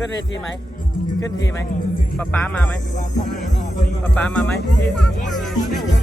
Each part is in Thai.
ทีไหม ขึ้นทีไหมป๊าป๊ามาไหมป๊าป๊ามาไหม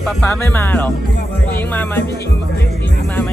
ป๊าป๊าไม่มาเหรอพี่อิงมาไหมพี่อิงพี่อิงมาไหม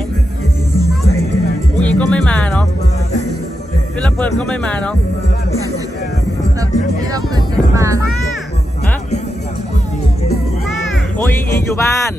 พี่อิงก็ไม่มาเนาะพี่ละเพลินก็ไม่มาเนาะแล้วที่เราเกิดเป็นมาแล้วฮะโอ้ยอิงอิงอยู่บ้าน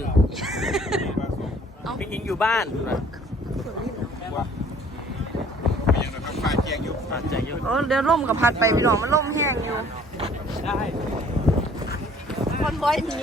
พี่อิงอยู่บ้าน ปาดใจอยู่โอ้เดี๋ยวล่มกับพัดไปพี่น้องมันล่มแห้งอยู่ได้คนบอยหนี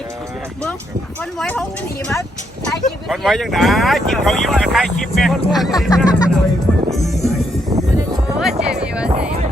เมื่อคนบอยเขาหนีมาถ่ายคลิปคนไว้ยังไงกินเขายิ้มกับถ่ายคลิปแม่โอ้ยเจมีว่าเสียคนน้อย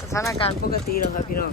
สถานการณ์ปกติแล้วครับพี่น้อง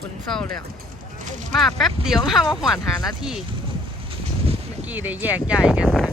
ฝนเศร้าแล้ว มาแป๊บเดียวมาว่าหวานหานาทีเมื่อกี้ได้แยกใหญ่กันค่ะ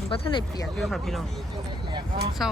นเพราะท่านได้เปียกอยู่ค่ะพี่น้องเศร้า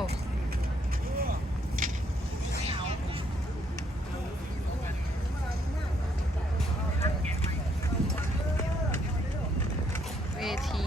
เวที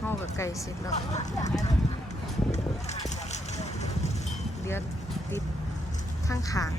ห้องกับไก่เสร็จแล้วเลือดติดทั้งขาง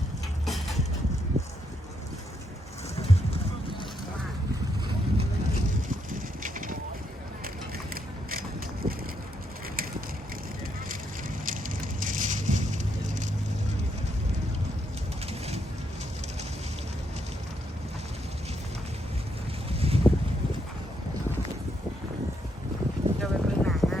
เดี๋ยวไปเบิ่งหนังนะ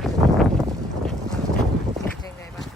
เป็นไงบ้าง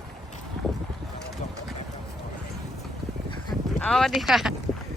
เอา สวัสดีค่ะ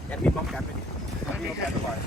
แอดมินป้องกันไปดิมีโอกาสบ่อย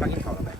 ปักกินเขาแล้วไป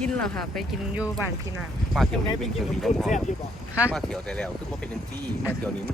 กินแล้วค่ะ ไปกินอยู่บ้านพี่นางมาเที่ยวนี้เป็นเที่ยวนี้ต้องหอมฮะมาเที่ยวแต่แล้วคือว่าเป็นหนึ่งที่มาเที่ยวนี้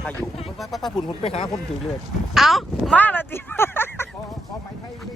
ถ้าอยู่ป้าป้าป้าพุ่นพุ่นไปหาคนถือเลยเอามาและติพอไหมไทยได้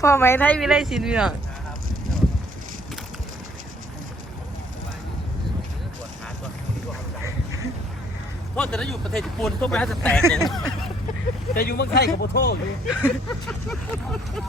พ่อไหมไทยวิไลศิลป์พี่น้อง โทษแต่ถ้าอยู่ประเทศญี่ปุ่นทุกแม้จะแตกอย่างนี้แต่อยู่เมืองไทยกับโบโทษอยู่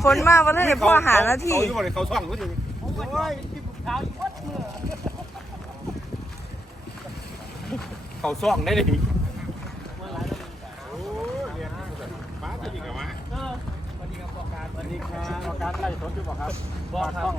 ฝนมาวันนี้พ่อหาหน้าที่เขาอยู่บนเขาช่องก็ดีเขาช่องได้ดิป้าจะยิงกับวะ วันนี้ครับ ประกาศวันนี้ครับประกาศไล่สดอยู่ป่ะครับบอกครับ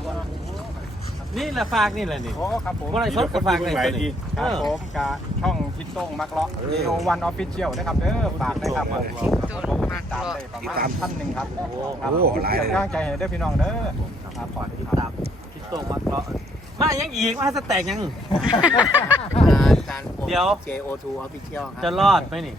นี่แหละฝากนี่แหละนี่ โอ้ครับผมว่าอะไรชดกับฝากไหนตัวนี้ครับผมกับช่องทิศโต้งมักเลาะโนวันออฟฟิเชียลนะครับเด้อฝากได้ครับตัวมากตามรอได้ประมาณท่านหนึ่งครับโอ้หลายเลยกำลังใจให้เด้อพี่น้องเด้อครับขอติดตามคิดโตมาเกาะมายังอีกมาจะแตกยังจานเดี๋ยว JO2 Official คจะรับรอดไหมนี่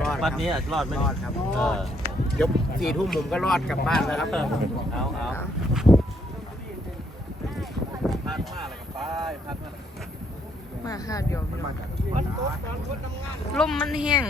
รอดวัดนี้อะรอดไหมรนี่อดครับเออเดี๋ยวสี่ทุ่มผมก็รอดกลับบ้านแล้วครับเอาเอาพัดมาเลยกับไปพัดมามาข้าวเดียวพี่น้องลมมันแห้ง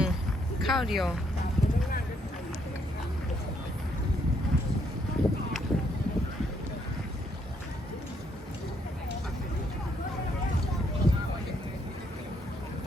ข้าวเดียว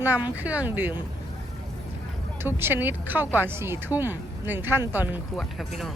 นำเครื่องดื่ม ทุกชนิดเข้าก่อนสี่ทุ่มหนึ่งท่านต่อหนึ่งขวดครับพี่น้อง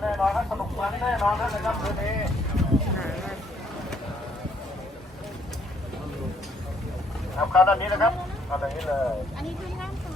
แน่นอนครับสนุกมันแน่นอนนะครับคืนนี้ครับเข้าด้านนี้นะครับเข้าด้านนี้เลยอันนี้คือน้ำตา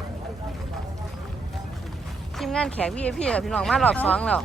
ล ทีมงานแขก VIP กับพี่น้องมารอบสองแล้ว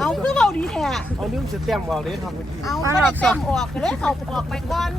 เอาคือเบาดีแท้เอานิ้วจะเต็มเอาเลยทำเอาก็ไดเต็มออกเลยเขาออกไปก่อน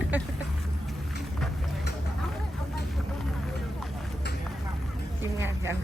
ทีมงานกัน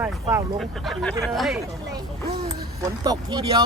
ไหลเปล่าลงถือไปเลยฝนตกทีเดียว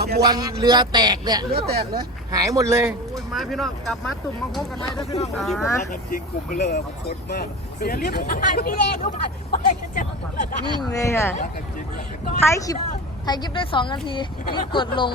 ขบวนเรือแตกเนี่ยเลือดแตกเลยหายหมดเลยโอ้ยมาพี่น้องกลับมาตุ่มมาพบกันได้นะพี่น้องอ่าเสียลิฟต์ผ่านพี่เลดูผ่านไปกันจะนิ่งเลยค่ะท้ายคลิปท้ายคลิปได้สองนาทีรีบกดลง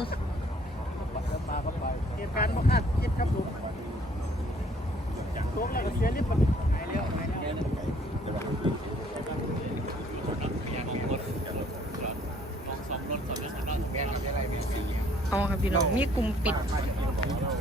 เหตุการณ์บ่คาดคิดครับผมตกแล้วก็เสียลิฟต์มันหายแล้วหายแล้ว เอาครับพี่น้อง มีกลุ่มปิด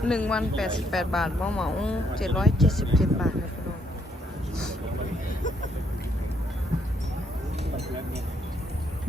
หนึ่งวันแปดสิบแปดบาทเหมาเหมาเจ็ดร้อยเจ็ดสิบเจ็ดบาทครับพี่น้อง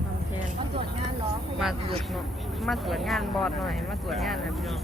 ทำแทนตรวจงานเหรอมาตรวจเนาะมาตรวจงานบอดหน่อย มาตรวจงานนะพี่น้อง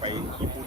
ไปญี่ปุ่น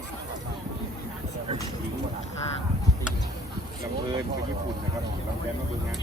ลำเพลินไปญี่ปุ่นนะครับลำแพนมาเบิ่งงาน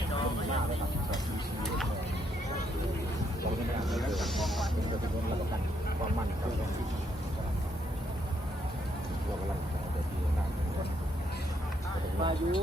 าอยู่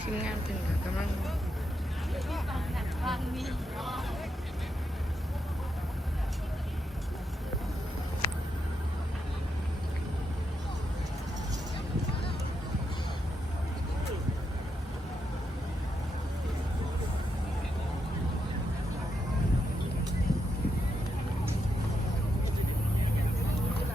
ทีมงานเป็นกับกำลัง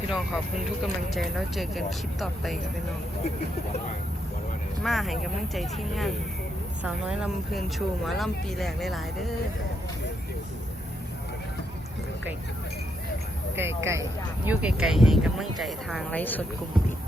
พี่น้องขอบคุณทุกกำลังใจแล้วเจอกันคลิปต่อไปครับพี่น้อง มาให้กำลังใจทีมงานสาวน้อยลำเพลินชูหมอลำปีแรกหลายๆเด้อไก่ไก่ไก่อยู่ไก่ไก่ให้กำลังใจทางไลฟ์สดกลุ่มปิด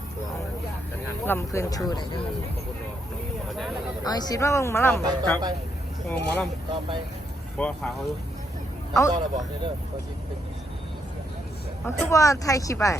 ลำเพลินชูได้เด้อเอาไอ้สิว่าเบิ่งหมาลำครับเออหมอลำต่อไปบัวขาวเอาเอา อ๋อคือว่าถ่ายคลิปอะ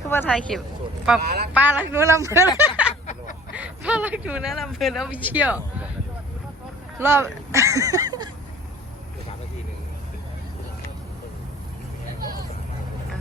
คือว่าถ่ายคลิปป้าป้ารักหนูลำเพื่อนป้ารักหนูนะลำเพื่อนเอาไปเชี่ยว รอบ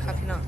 ครับพี่น้อง